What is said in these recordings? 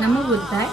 नमबुद्धाय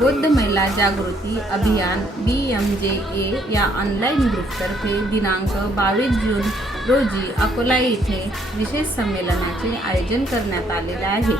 बौद्ध महिला जागृती अभियान बी एम जे ए या ऑनलाईन ग्रुपतर्फे दिनांक बावीस जून रोजी अकोला येथे विशेष संमेलनाचे आयोजन करण्यात आलेले आहे.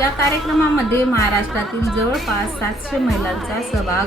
या कार्यक्रमामध्ये महाराष्ट्रातील जवळपास सातशे महिलांचा सहभाग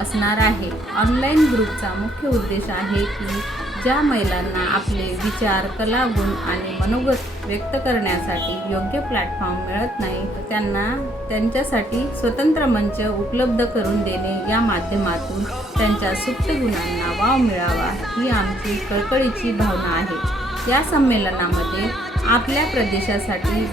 असणार आहे. ऑनलाईन ग्रुपचा मुख्य उद्देश आहे की ज्या महिलांना आपले विचार कला गुण आणि मनोगत व्यक्त करण्यासाठी योग्य प्लॅटफॉर्म मिळत नाही त्यांना त्यांच्यासाठी स्वतंत्र मंच उपलब्ध करून देणे या माध्यमातून त्यांच्या सुप्त गुणांना वाव मिळावा ही आमची कळकळीची भावना आहे. या संमेलनामध्ये आपल्या प्रदेशासाठी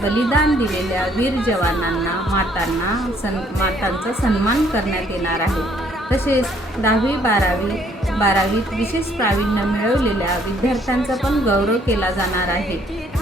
बलिदान दिलेल्या वीर जवानांना मातांना सन मातांचा सन्मान करण्यात येणार आहे. तसेच दहावी बारावी बारावीत विशेष प्रावीण्य मिळवलेल्या विद्यार्थ्यांचा पण गौरव केला जाणार आहे.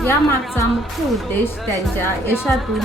यामागचा मुख्य उद्देश त्यांच्या यशातून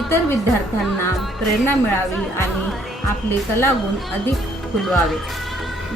इतर विद्यार्थ्यांना प्रेरणा मिळावी आणि आपले कलागुण अधिक फुलवावे.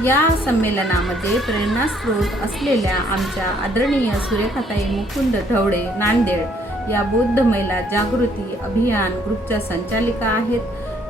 या संमेलनामध्ये प्रेरणास्रोत असलेल्या आमच्या आदरणीय सूर्यखाताई मुकुंद ठवडे नांदेड या बौद्ध महिला जागृती अभियान ग्रुपच्या संचालिका आहेत.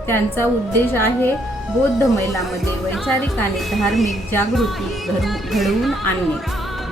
त्यांचा उद्देश आहे बौद्ध महिलामध्ये वैचारिक आणि धार्मिक जागृती घडू घडवून आणणे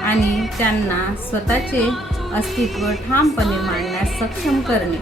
आणि त्यांना स्वतःचे अस्तित्व ठामपणे मांडण्यास सक्षम करणे.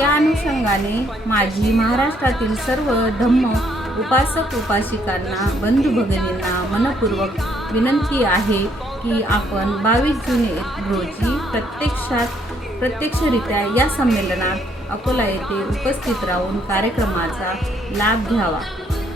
या अनुषंगाने माझी महाराष्ट्रातील सर्व धम्म उपासक उपासिकांना बंधू भगिनींना मनपूर्वक विनंती आहे की आपण बावीस जून रोजी प्रत्यक्षात प्रत्यक्षरित्या या संमेलनात अकोला येथे उपस्थित राहून कार्यक्रमाचा लाभ घ्यावा.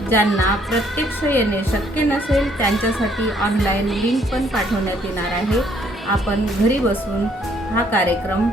ज्यांना प्रत्यक्ष येणे शक्य नसेल त्यांच्यासाठी ऑनलाईन लिंक पण पाठवण्यात येणार आहे. आपण घरी बसून हा कार्यक्रम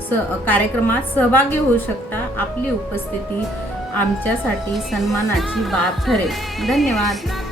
स कार्यक्रमात सहभागी होऊ शकता. आपली उपस्थिती आमच्यासाठी सन्मानाची बाब ठरेल. धन्यवाद.